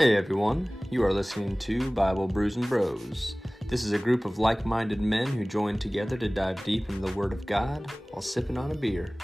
Hey everyone, you are listening to Bible Brews and Bros. This is a group of like minded men who join together to dive deep into the Word of God while sipping on a beer.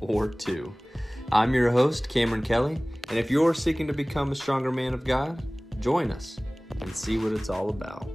Or two. I'm your host, Cameron Kelly, and if you're seeking to become a stronger man of God, join us and see what it's all about.